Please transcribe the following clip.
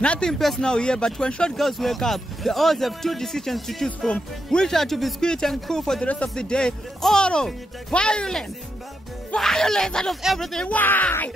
Nothing personal here, but when short girls wake up, they always have two decisions to choose from, which are to be sweet and cool for the rest of the day, or violence. Violence out of everything. Why?